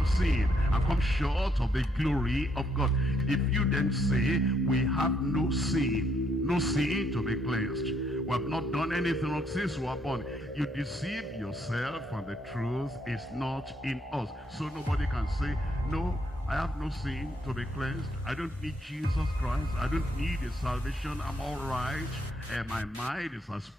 have sinned and come short of the glory of God. If you then say, we have no sin, no sin to be cleansed, we have not done anything wrong since we were born. You deceive yourself and the truth is not in us. So nobody can say, no, I have no sin to be cleansed. I don't need Jesus Christ. I don't need his salvation. I'm all right. And my mind is as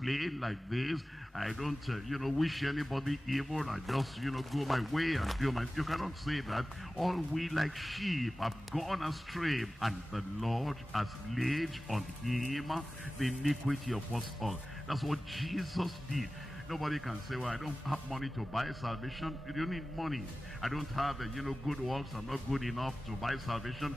plain like this. I don't, uh, you know, wish anybody evil. I just, you know, go my way and do my... You cannot say that. All we like sheep have gone astray. And the Lord has laid on him the iniquity of us all. That's what Jesus did. Nobody can say, well, I don't have money to buy salvation. You don't need money. I don't have, uh, you know, good works. I'm not good enough to buy salvation.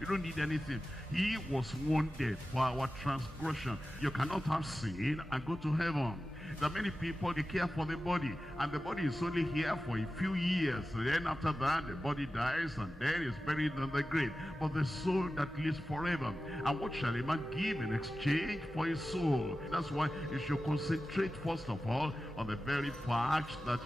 You don't need anything. He was wounded for our transgression. You cannot have sin and go to heaven. There are many people, they care for the body. And the body is only here for a few years. And then after that, the body dies and then is buried in the grave. But the soul that lives forever. And what shall a man give in exchange for his soul? That's why you should concentrate first of all on the very fact that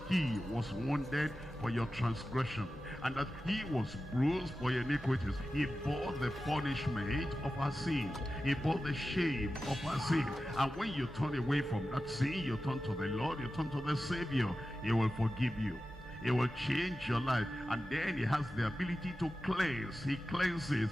he was wounded for your transgression and that he was bruised for your iniquities. He bore the punishment of our sin. He bore the shame of our sin. And when you turn away from that sin, you turn to the Lord, you turn to the Savior, he will forgive you. He will change your life. And then he has the ability to cleanse. He cleanses.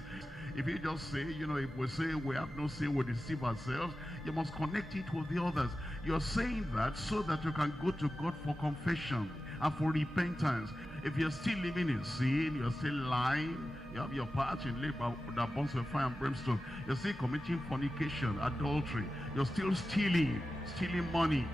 If you just say, you know, if we say we have no sin, we deceive ourselves, you must connect it with the others. You're saying that so that you can go to God for confession and for repentance. If you're still living in sin, you're still lying, you have your part in labor that burns with fire and brimstone, you're still committing fornication, adultery, you're still stealing, stealing money,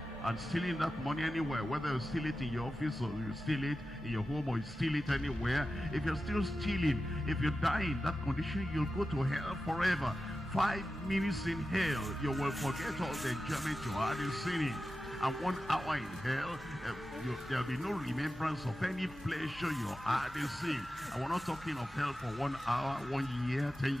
and stealing that money anywhere, whether you steal it in your office or you steal it in your home or you steal it anywhere, if you're still stealing, if you die in that condition, you'll go to hell forever. Five minutes in hell, you will forget all the enjoyment you had in sinning and one hour in hell, uh, you, there'll be no remembrance of any pleasure you had in sin. And we're not talking of hell for one hour, one year, ten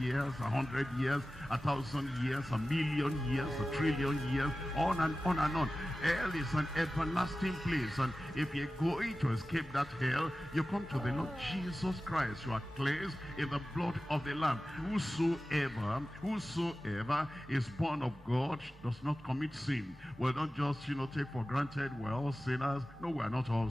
years, a hundred years, a thousand years, a million years, a trillion years, on and on and on. Hell is an everlasting place. And if you're going to escape that hell, you come to the Lord Jesus Christ. You are cleansed in the blood of the Lamb. Whosoever, whosoever is born of God does not commit sin. Will not just, you take for granted we're all sinners. No, we're not all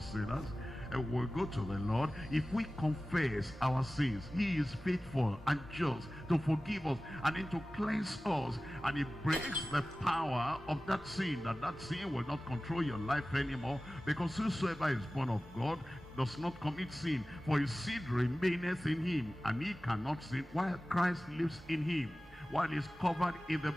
sinners and we'll go to the Lord. If we confess our sins, he is faithful and just to forgive us and then to cleanse us. And he breaks the power of that sin, that that sin will not control your life anymore. Because whosoever is born of God does not commit sin, for his seed remaineth in him, and he cannot sin while Christ lives in him while he's covered in the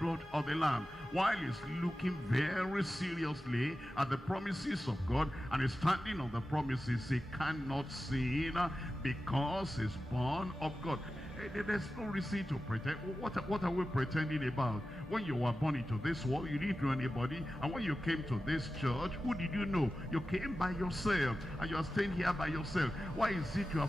blood of the Lamb, while he's looking very seriously at the promises of God and is standing on the promises, he cannot sin because he's born of God. Eh, there's no reason to pretend. What, what are we pretending about? When you were born into this world, you didn't know anybody. And when you came to this church, who did you know? You came by yourself. And you are staying here by yourself. Why is it you are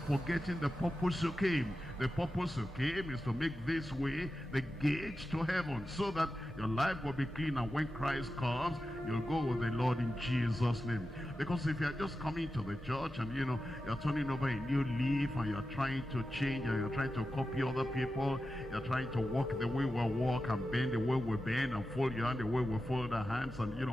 forgetting the purpose you came? The purpose you came is to make this way the gate to heaven. So that your life will be clean. And when Christ comes, you'll go with the Lord in Jesus' name. Because if you're just coming to the church and, you know, you're turning over a new leaf and you're trying to change and you're trying to copy other people, you're trying to walk the way we walk and bend the way we bend and fold your hand the way we fold our hands and, you know,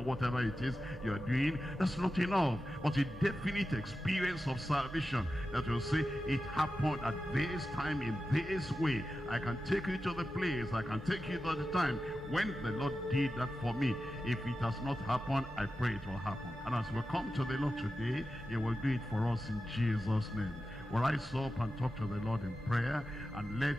whatever it is you're doing, that's not enough. But a definite experience of salvation that will say, it happened at this time in this way. I can take you to the place, I can take you to the time when the Lord did that for me. If it has not happened, I pray it will happen. And as we come to the Lord today, he will do it for us in Jesus' name. We'll rise up and talk to the Lord in prayer and let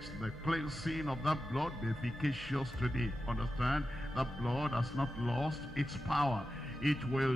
the cleansing of that blood be efficacious today. Understand? That blood has not lost its power. It will